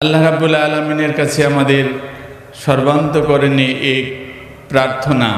আল্লাহ রাবুল আলমিনের কাছে আমাদের সর্বান্তকরণে এক প্রার্থনা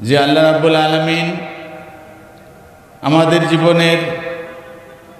যে আল্লাহ রাবুল আলমিন আমাদের জীবনের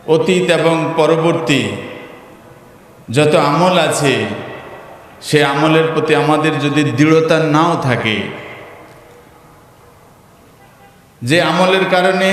অতীত এবং পরবর্তী যত আমল আছে, সে আমলের প্রতি আমাদের যদি দৃঢ়তা নাও থাকে, যে আমলের কারণে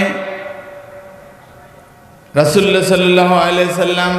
রাসুল্লাহ সাল্লাহ আলাই সাল্লাম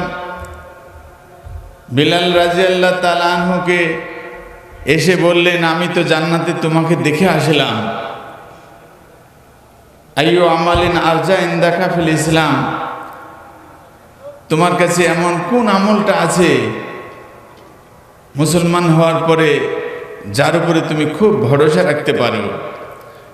বিলাল রাজি আল্লাহ তালাহুকে এসে বললেন, আমি তো জান্নাতে তোমাকে দেখে আসলাম। আইও আমালিন আরজা ইন্দাকা ফিল ইসলাম। তোমার কাছে এমন কোন আমলটা আছে? মুসলমান হওয়ার পরে যার উপরে তুমি খুব ভরসা রাখতে পারো।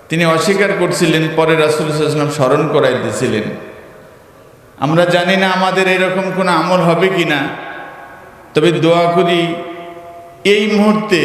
তিনি অস্বীকার করছিলেন, পরে রাসুল সাল্লাম স্মরণ করাই দিয়েছিলেন আমরা জানি না আমাদের এরকম কোনো আমল হবে কি না তবে দোয়া করি, এই মুহূর্তে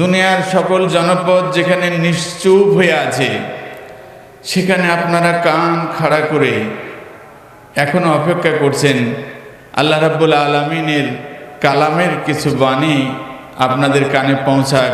দুনিয়ার সকল জনপদ যেখানে নিশ্চুপ হয়ে আছে, সেখানে আপনারা কান খাড়া করে এখনও অপেক্ষা করছেন আল্লাহ রাব্বুল আলমিনের কালামের কিছু বাণী আপনাদের কানে পৌঁছাক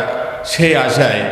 সেই আশায়।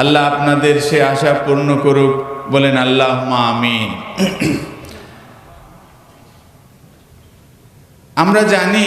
আল্লাহ আপনাদের সে আশা পূর্ণ করুক, বলেন আল্লাহ মা আমিন। আমরা জানি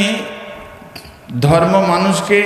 ধর্ম মানুষকে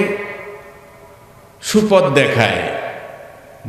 সুপথ দেখায়,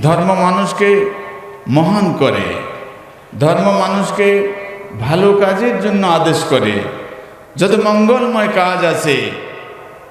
ধর্ম মানুষকে মহান করে, ধর্ম মানুষকে ভালো কাজের জন্য আদেশ করে। যত মঙ্গলময় কাজ আছে,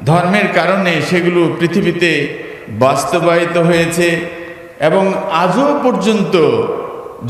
ধর্মের কারণে সেগুলো পৃথিবীতে বাস্তবায়িত হয়েছে এবং আজও পর্যন্ত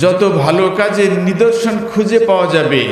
যত ভালো কাজের নিদর্শন খুঁজে পাওয়া যাবে,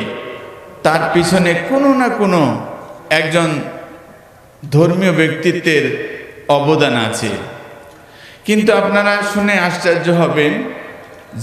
তার পিছনে কোনো না কোনো একজন ধর্মীয় ব্যক্তিত্বের অবদান আছে। কিন্তু আপনারা শুনে আশ্চর্য হবেন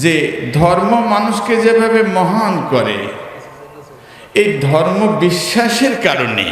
যে ধর্ম মানুষকে যেভাবে মহান করে, এই ধর্ম বিশ্বাসের কারণে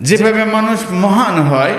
যেভাবে মানুষ মহান হয়,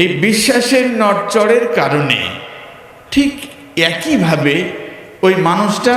এই বিশ্বাসের নড়চড়ের কারণে ঠিক একইভাবে ওই মানুষটা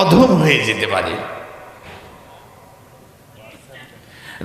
অধম হয়ে যেতে পারে।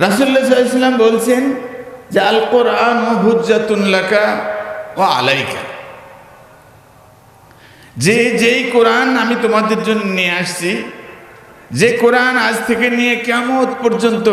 রাসুল্লাহ ইসলাম বলছেন যে আল কোরআন ও হুজ্জাতুল্লাকা ও আলাইকা। যে, যেই কোরআন আমি তোমাদের জন্য নিয়ে আসছি, যে কোরআন আজ থেকে নিয়ে কেমন পর্যন্ত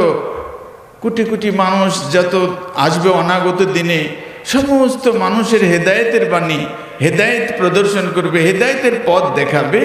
কোটি কোটি মানুষ যত আসবে অনাগত দিনে, সমস্ত মানুষের হেদায়েতের বাণী, হেদায়েত প্রদর্শন করবে, হেদায়েতের পথ দেখাবে,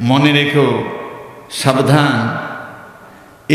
মনে রেখো, সাবধান।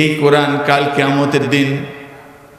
এই কোরআন কাল কেয়ামতের দিন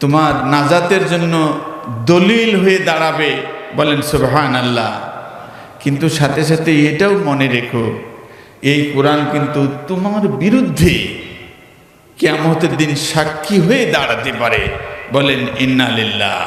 তোমার নাজাতের জন্য দলিল হয়ে দাঁড়াবে বলেন সুবহান আল্লাহ কিন্তু সাথে সাথে এটাও মনে রেখো, এই কোরআন কিন্তু তোমার বিরুদ্ধে কেয়ামতের দিন সাক্ষী হয়ে দাঁড়াতে পারে বলেন ইন্নালিল্লাহ।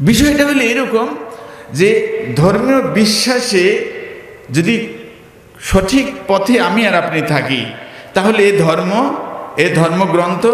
বিষয়টা হলো এরকম যে ধর্মীয় বিশ্বাসে যদি সঠিক পথে আমি আর আপনি থাকি। তাহলে এ ধর্ম, এ ধর্মগ্রন্থ,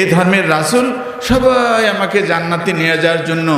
এ ধর্মের রাসুল সবাই আমাকে জান্নাতে নিয়ে যাওয়ার জন্য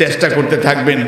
চেষ্টা করতে থাকবেন।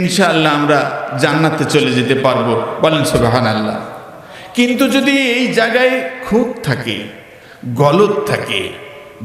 ইনশাআল্লাহ আমরা জান্নাতে চলে যেতে পারব। বলেন সোবাহান আল্লাহ কিন্তু যদি এই জায়গায় খুব থাকে গলত থাকে,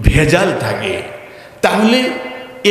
ভেজাল থাকে, তাহলে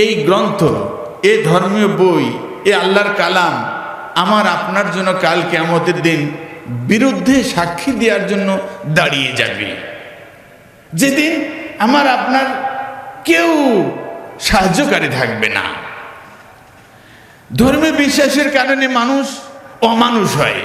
এই গ্রন্থ, এ ধর্মীয় বই, এ আল্লাহর কালাম আমার আপনার জন্য কাল কেমতের দিন বিরুদ্ধে সাক্ষী দেওয়ার জন্য দাঁড়িয়ে যাবে। যেদিন আমার আপনার কেউ সাহায্যকারী থাকবে না। ধর্মীয় বিশ্বাসের কারণে মানুষ অমানুষ হয়।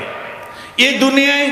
এ দুনিয়ায়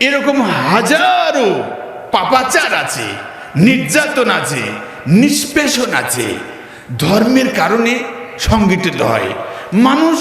এরকম হাজারো পাপাচার আছে, নির্যাতন আছে, নিষ্পেষণ আছে। ধর্মের কারণে সংগঠিত হয়। মানুষ,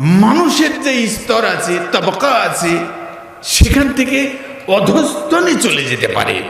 মানুষের যে স্তর আছে, তবকা আছে সেখান থেকে অধস্তনে চলে যেতে পারে।